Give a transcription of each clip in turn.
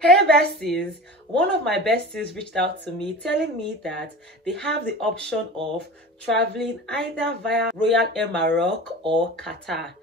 Hey besties, one of my besties reached out to me telling me that they have the option of traveling either via Royal Air Maroc or Qatar.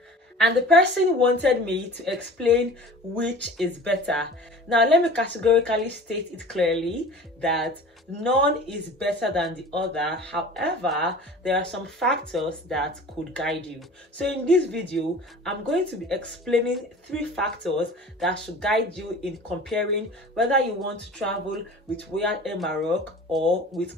And the person wanted me to explain which is better. Now, let me categorically state it clearly that none is better than the other. However, there are some factors that could guide you. So in this video, I'm going to be explaining three factors that should guide you in comparing whether you want to travel with Royal Maroc or with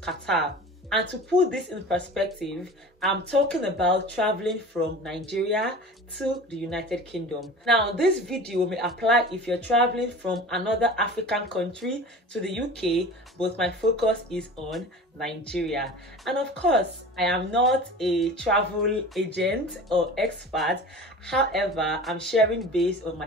Qatar. And to put this in perspective, I'm talking about traveling from Nigeria to the United Kingdom. Now, this video may apply if you're traveling from another African country to the UK, but my focus is on Nigeria. And of course, I am not a travel agent or expert. However, I'm sharing based on my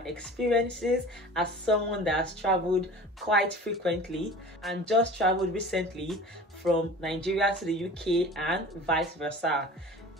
experiences as someone that has traveled quite frequently and just traveled recently from Nigeria to the UK and vice versa.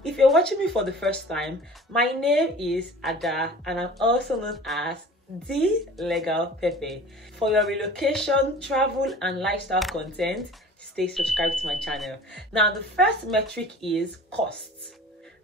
If you're watching me for the first time, my name is Ada and I'm also known as the Legal Pepper. For your relocation, travel and lifestyle content, stay subscribed to my channel. Now the first metric is costs.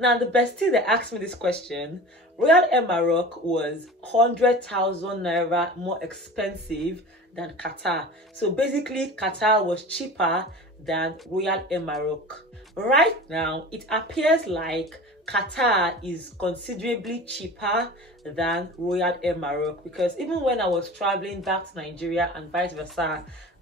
Now the best thing that asked me this question, Royal Maroc was 100,000 Naira more expensive than Qatar. So basically Qatar was cheaper than Royal Air Maroc. Right now, it appears like Qatar is considerably cheaper than Royal Air Maroc because even when I was traveling back to Nigeria and vice versa,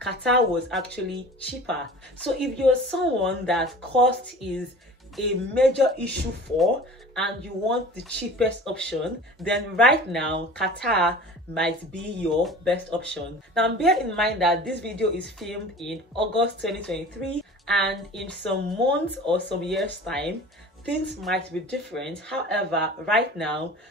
Qatar was actually cheaper. So if you're someone that cost is a major issue for and you want the cheapest option, then right now Qatar might be your best option. Now bear in mind that this video is filmed in August 2023 and in some months or some years time, things might be different. However, right now,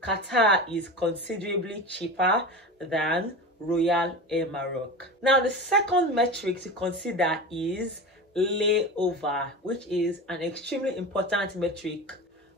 Qatar is considerably cheaper than Royal Air Maroc. Now, the second metric to consider is layover, which is an extremely important metric.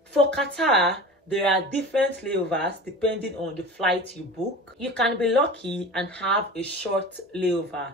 For Qatar, there are different layovers depending on the flight you book. You can be lucky and have a short layover,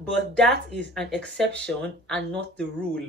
but that is an exception and not the rule.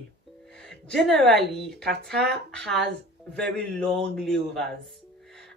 Generally, Qatar has very long layovers.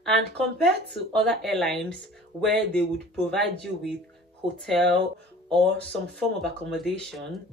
And compared to other airlines where they would provide you with hotel or some form of accommodation,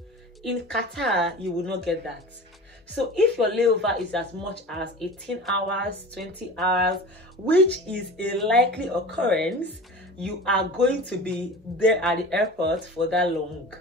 in Qatar, you will not get that. So if your layover is as much as 18 hours, 20 hours, which is a likely occurrence, you are going to be there at the airport for that long.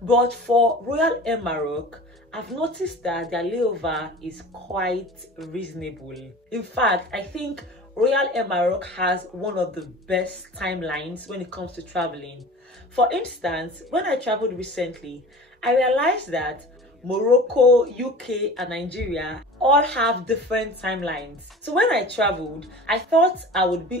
But for Royal Air Maroc, I've noticed that their layover is quite reasonable. In fact, I think Royal Air Maroc has one of the best timelines when it comes to traveling. For instance, when I traveled recently, I realized that Morocco, UK, and Nigeria all have different timelines. So when I traveled, I thought I would be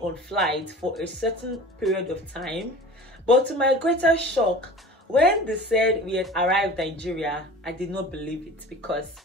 on flight for a certain period of time. But to my greater shock, when they said we had arrived Nigeria, I did not believe it because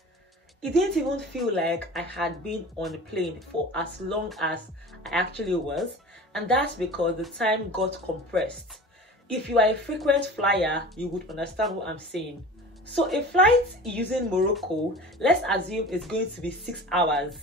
it didn't even feel like I had been on a plane for as long as I actually was. And that's because the time got compressed. If you are a frequent flyer, you would understand what I'm saying. So a flight using Morocco, let's assume it's going to be six hours.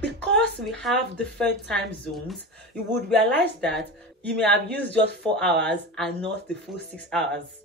Because we have different time zones, you would realize that you may have used just four hours and not the full six hours.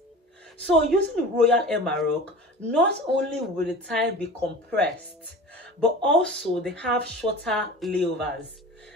So using Royal Air Maroc, not only will the time be compressed, but also they have shorter layovers.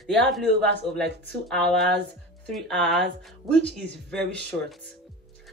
They have layovers of like two hours, three hours, which is very short.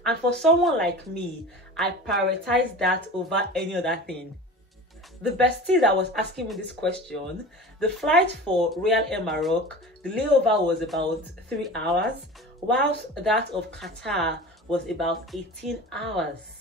And for someone like me, I prioritize that over any other thing. The bestie that was asking me this question, the flight for Royal Air Maroc, the layover was about three hours, whilst that of Qatar was about 18 hours.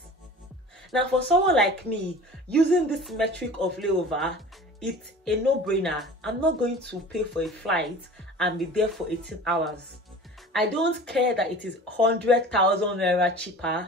Now, for someone like me, using this metric of layover, it's a no-brainer. I'm not going to pay for a flight and be there for 18 hours. I don't care that it is 100,000 naira cheaper.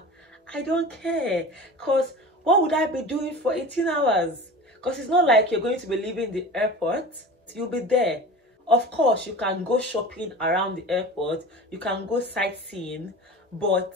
I don't care. Because what would I be doing for 18 hours? Because it's not like you're going to be leaving the airport. You'll be there. Of course, you can go shopping around the airport, you can go sightseeing, but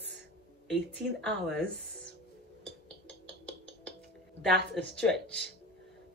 18 hours, that's a stretch.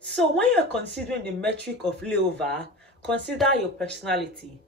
So when you're considering the metric of layover, consider your personality.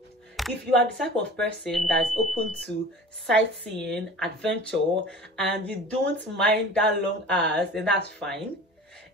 If you are the type of person that's open to sightseeing, adventure, and you don't mind that long hours, then that's fine.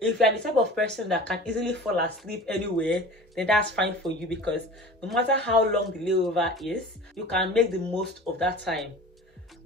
If you are the type of person that can easily fall asleep anywhere, then that's fine for you because no matter how long the layover is, you can make the most of that time.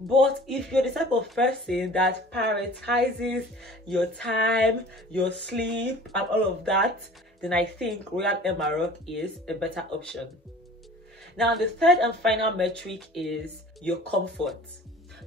But if you're the type of person that prioritizes your time, your sleep, and all of that, then I think Royal Maroc is a better option. Now, the third and final metric is your comfort.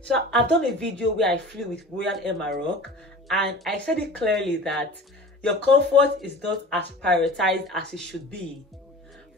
So I've done a video where I flew with Royal Air Maroc and I said it clearly that your comfort is not as prioritized as it should be.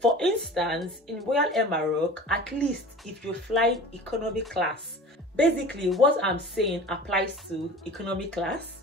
For instance, in Royal Air Maroc, at least if you're flying economy class, basically what I'm saying applies to economy class.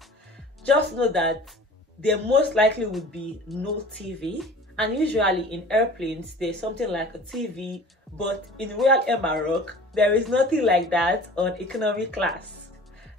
Just know that there most likely would be no TV, and usually in airplanes there's something like a TV, but in Royal Air Maroc there is nothing like that on economy class.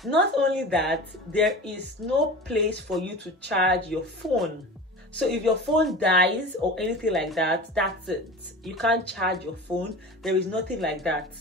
Not only that, there is no place for you to charge your phone. So if your phone dies or anything like that, that's it. You can't charge your phone. There is nothing like that.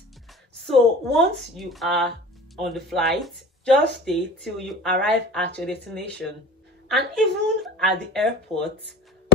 So once you are on the flight, just stay till you arrive at your destination. And even at the airport,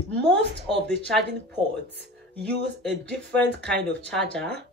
most of the charging ports use a different kind of charger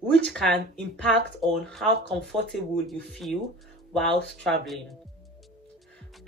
which can impact on how comfortable you feel whilst traveling.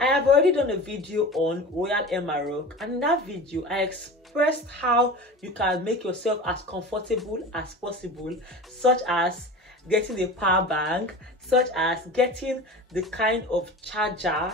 I have already done a video on Royal Air Maroc and in that video I expressed how you can make yourself as comfortable as possible such as getting a power bank, such as getting the kind of charger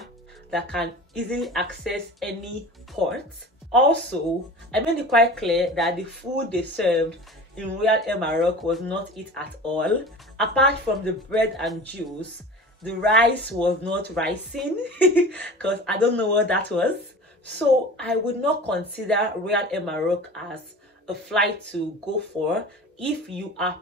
that can easily access any port also, I made it quite clear that the food they served in Royal Air Maroc was not it at all. Apart from the bread and juice, the rice was not rising because I don't know what that was. So I would not consider Royal Air Maroc as a flight to go for if you are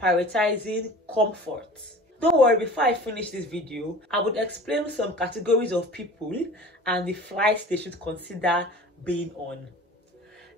prioritizing comfort. Don't worry, before I finish this video, I would explain some categories of people and the flights they should consider being on.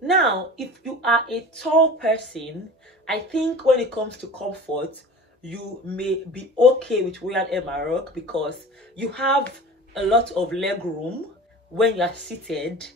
Now, if you are a tall person, I think when it comes to comfort, you may be okay with Royal Maroc because you have a lot of leg room when you are seated,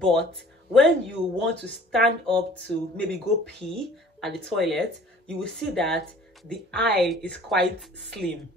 but when you want to stand up to maybe go pee at the toilet, you will see that the eye is quite slim.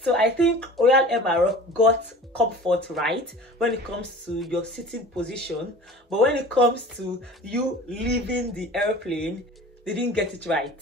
So I think Royal Air got comfort right when it comes to your sitting position, but when it comes to you leaving the airplane, they didn't get it right.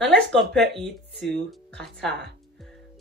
Now let's compare it to Qatar.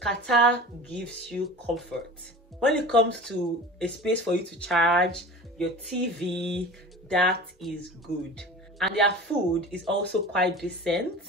Qatar gives you comfort. When it comes to a space for you to charge your TV, that is good. And their food is also quite decent.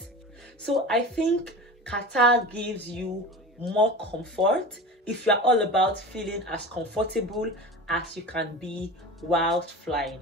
So I think Qatar gives you more comfort if you're all about feeling as comfortable as you can be whilst flying.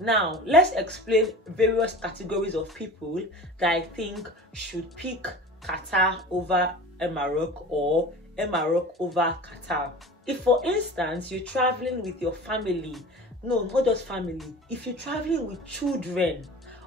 Now, let's explain various categories of people that I think should pick Qatar over Maroc or Maroc over Qatar. If, for instance, you're traveling with your family, no, not just family, if you're traveling with children,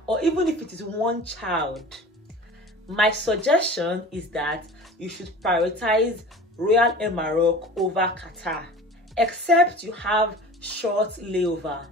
or even if it is one child, my suggestion is that you should prioritize Royal Maroc over Qatar, except you have short layover.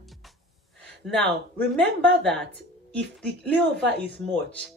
Now, remember that if the layover is much,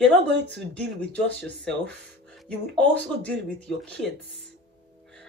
you're not going to deal with just yourself, you will also deal with your kids.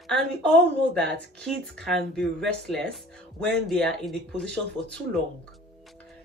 And we all know that kids can be restless when they are in the position for too long.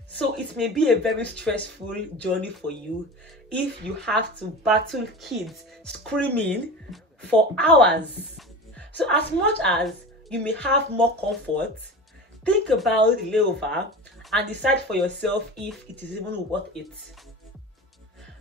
So it may be a very stressful journey for you if you have to battle kids screaming for hours. So as much as you may have more comfort, think about the layover and decide for yourself if it is even worth it.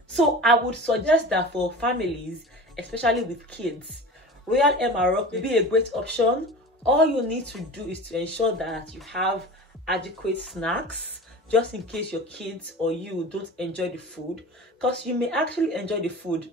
So I would suggest that for families, especially with kids, Royal Maroc will be a great option. All you need to do is to ensure that you have adequate snacks just in case your kids or you don't enjoy the food. Because you may actually enjoy the food.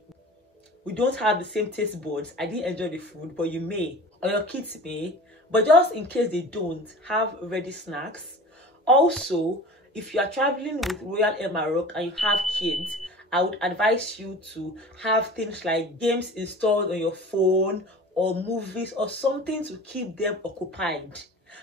We don't have the same taste buds. I didn't enjoy the food but you may. Or your kids may. But just in case they don't have ready snacks. Also if you are traveling with royal air maroc and you have kids i would advise you to have things like games installed on your phone or movies or something to keep them occupied.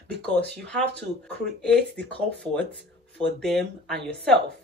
Because you have to create the comfort for them and yourself.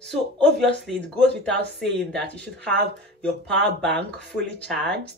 So obviously it goes without saying that you should have your power bank fully charged.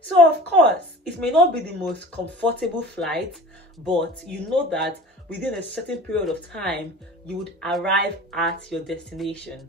So of course, it may not be the most comfortable flight, but you know that within a certain period of time, you would arrive at your destination.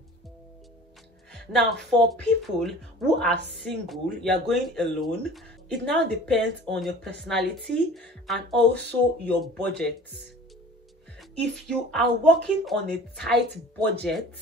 Now, for people who are single, you are going alone, it now depends on your personality and also your budget if you are working on a tight budget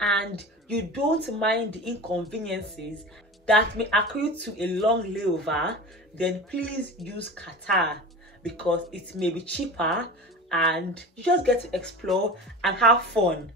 and you don't mind the inconveniences that may accrue to a long layover, then please use Qatar because it may be cheaper and you just get to explore and have fun.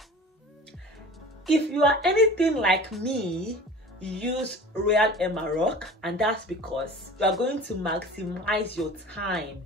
If you are anything like me, use Real Air and that's because you are going to maximize your time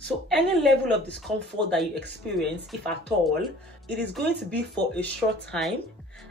so any level of discomfort that you experience, if at all, it is going to be for a short time.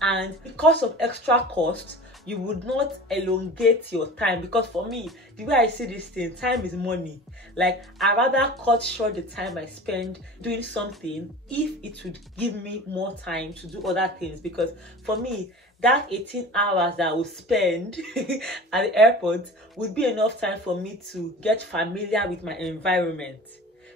And because of extra costs, you would not elongate your time. Because for me the way i see this thing time is money. Like i rather cut short the time i spend doing something if it would give me more time to do other things. Because for me that 18 hours that i will spend at the airport would be enough time for me to get familiar with my environment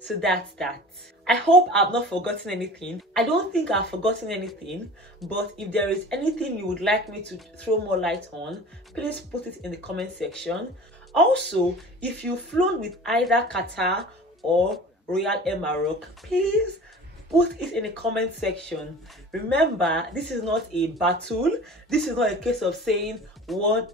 so that's that I hope I've not forgotten anything. I don't think I've forgotten anything, but if there is anything you would like me to throw more light on, please put it in the comment section. Also, if you've flown with either Qatar or Royal Air Maroc, please put it in the comment section. Remember, this is not a battle. This is not a case of saying, one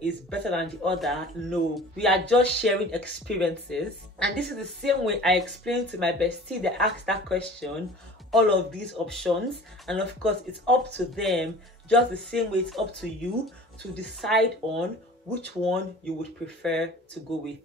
is better than the other. No, we are just sharing experiences. And this is the same way I explained to my bestie that asked that question all of these options. And of course, it's up to them, just the same way it's up to you to decide on which one you would prefer to go with.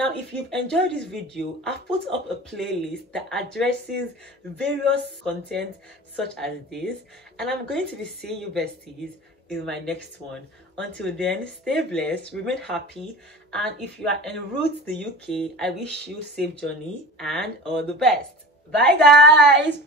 Now, if you've enjoyed this video, I've put up a playlist that addresses various content such as this. And I'm going to be seeing you besties in my next one. Until then, stay blessed, remain happy, and if you are en route to the UK, I wish you safe journey and all the best. Bye guys!